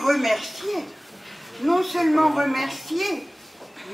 remercier. Non seulement remercier,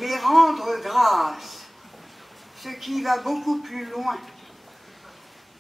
mais rendre grâce. Ce qui va beaucoup plus loin.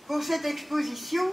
Pour cette exposition,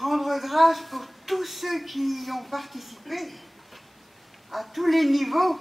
rendre grâce pour tous ceux qui y ont participé, à tous les niveaux,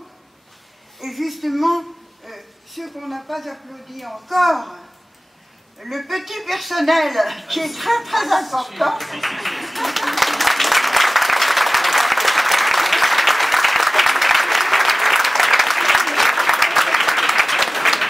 et justement, euh, ceux qu'on n'a pas applaudis encore, le petit personnel qui est très très important.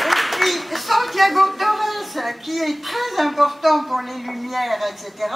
Et puis Santiago Torres, qui est important pour les lumières, etc.,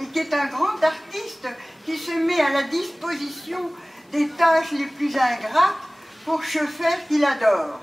et qui est un grand artiste qui se met à la disposition des tâches les plus ingrates pour chauffeur qu'il adore.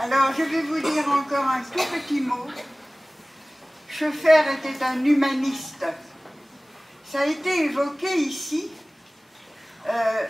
Alors, je vais vous dire encore un tout petit mot. Schoeffer était un humaniste. Ça a été évoqué ici. Euh,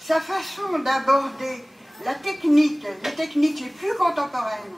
sa façon d'aborder la technique, les techniques les plus contemporaines,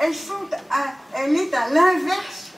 elle est à l'inverse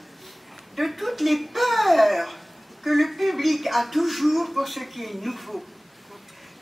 de toutes les peurs que le public a toujours pour ce qui est nouveau.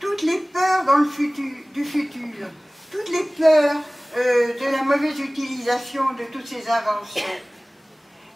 Toutes les peurs dans le futur, du futur, toutes les peurs euh, de la mauvaise utilisation de toutes ces inventions.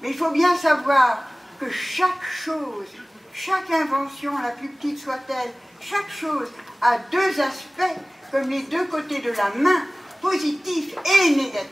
Mais il faut bien savoir que chaque chose, chaque invention, la plus petite soit-elle, chaque chose a deux aspects comme les deux côtés de la main, positif et négatif.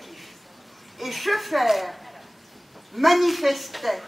Et Schoeffer manifestait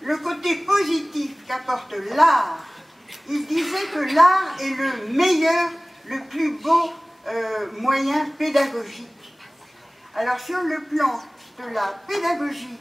le côté positif qu'apporte l'art. Il disait que l'art est le meilleur, le plus beau euh, moyen pédagogique. Alors sur le plan de la pédagogie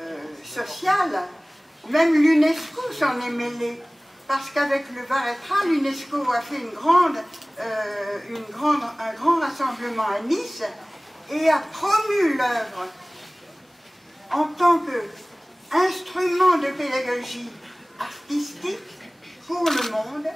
euh, sociale, même l'UNESCO s'en est mêlé, parce qu'avec le Varetra, l'UNESCO a fait euh, une grande, un grand rassemblement à Nice et a promu l'œuvre en tant qu'instrument de pédagogie artistique pour le monde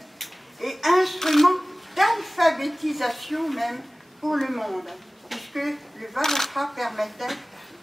et instrument d'alphabétisation même pour le monde, puisque le Varatra permettait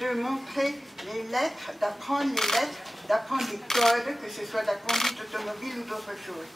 de montrer les lettres, d'apprendre les lettres, d'apprendre les codes, que ce soit de la conduite automobile ou d'autres choses.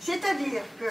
C'est-à-dire que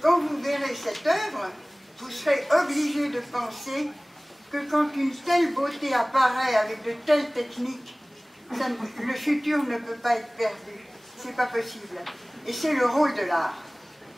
quand vous verrez cette œuvre, vous serez obligé de penser que quand une telle beauté apparaît avec de telles techniques, le futur ne peut pas être perdu. C'est pas possible. Et c'est le rôle de l'art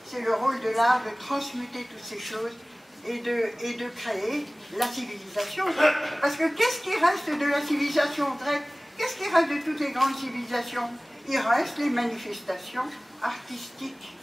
c'est le rôle de l'art de transmuter toutes ces choses et de, créer la civilisation. Parce que qu'est-ce qui reste de la civilisation grecque? Qu'est-ce qui reste de toutes les grandes civilisations? Il reste les manifestations artistiques.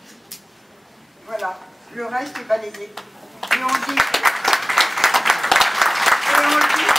Voilà, le reste est balayé. Et on dit... Et on dit...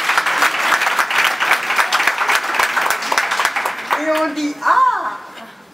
Et on dit, ah,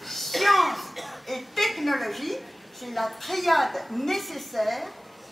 science et technologie, c'est la triade nécessaire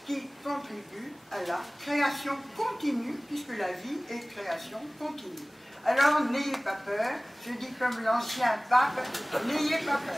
qui contribue à la création continue, puisque la vie est création continue. Alors n'ayez pas peur, je dis comme l'ancien pape, n'ayez pas peur.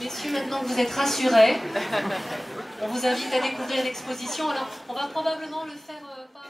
Messieurs, maintenant vous êtes rassurés. On vous invite à découvrir l'exposition. Alors, on va probablement le faire euh, par